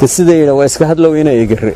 de sida yidha waa iska hadlow ina egare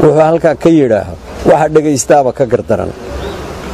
wuxuu halkaa ka yidhaaho waxa dhegaystaaba ka gardaran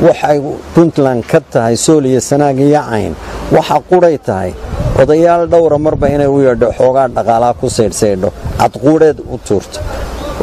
waxay puntland ka tahay sool iyo sanaag iyo cayn. Waxa qudhay tahay. Odayaal dhowra marba inay u yeedho xoogaa dhaqaalaa ku saydhsaydho cadquudheed u tuurto.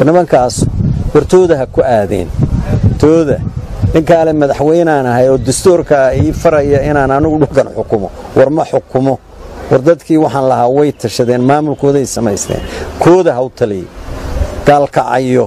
Nimankaas wartooda ha ku aadeen. Tooda ninkaale madaxweynaan ahay oo dastuurkaa ii faraya inaan anigu dhulkan xukumo. War ma xukumo. War dadkii waxaan lahaa way tashadeen maamulkooday samaysteen kooda ha u taliya gaalkacayo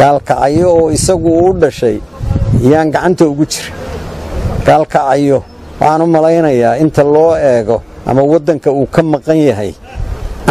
gaalkacayo oo isagu u dhashay yaan gacanta ugu jira gaalkacayo waxaan u malaynayaa inta loo eego ama waddanka uu ka maqan yahay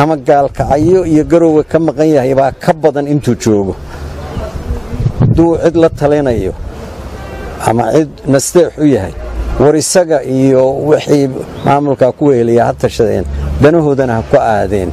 ama gaalkacayo iyo garowga ka maqan yahay baa ka badan intuu joogo. Hadduu cid la talinayo ama cid nasteex u yahay war isaga iyo wixii maamulkaa ku weheliya ha tashadeen danahoodana ha ku aadeen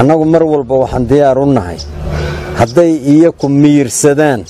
annagu mar walba waxaan diyaar u nahay. Hadday iyaku miyirsadaan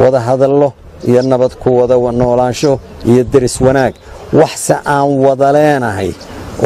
wada hadallo iyo nabad ku wada noolaansho iyo deris wanaag. Waxse aan wada leenahay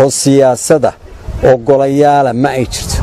oo siyaasada oo golayaala ma ay jirto.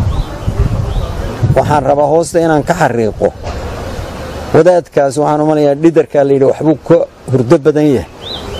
Waxaan rabaa hoosta inaan ka xariiqo. Wadaadkaas waxaan u malayaa dhidarkaa layidhi waxbuu ka hurdo badan yahay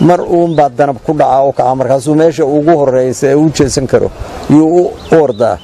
mar uunbaa danab ku dhacaa oo kaca markaasuu meesha ugu horraysa ee u jeesan karo yuu u ordaa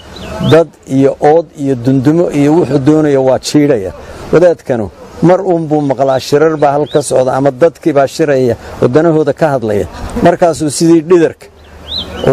dad iyo ood iyo dundumo iyo wuxuu doonaya waa jiidhaya. Wadaadkanu mar uunbuu maqlaa shirar baa hal ka socda ama dadkii baa shiraya oo danahooda ka hadlaya. Markaasuu sidii dhidarka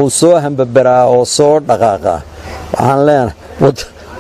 uu soo hambabaraa oo soo dhaqaaqaa. Waxaan leenahay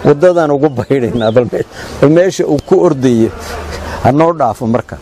waddadaan ugu baydhaynaa bal meesha uu ku ordayo hanoo dhaafo marka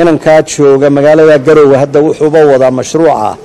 inankaa jooga magaalada garowga hadda wuxuuba wadaa mashruuca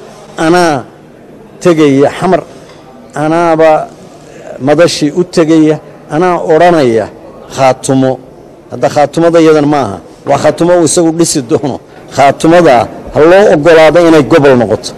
anaa tegaya xamar anaaba madashii u tegaya anaa odhanaya khaatumo. Hadda khaatumada yadan maaha waa khaatumo uu isagu dhisi doono. Khaatumadaa ha loo oggolaado inay gobol noqoto.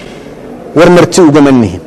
War marti ugama nihin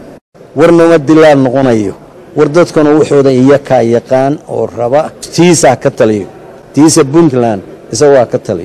warnama dilaal noqonayo. War dadkuna wuxuuda iyakaa yaqaan oo raba. Tiisaa ka taliyo. Tiisa puntland isagaa ka taliyo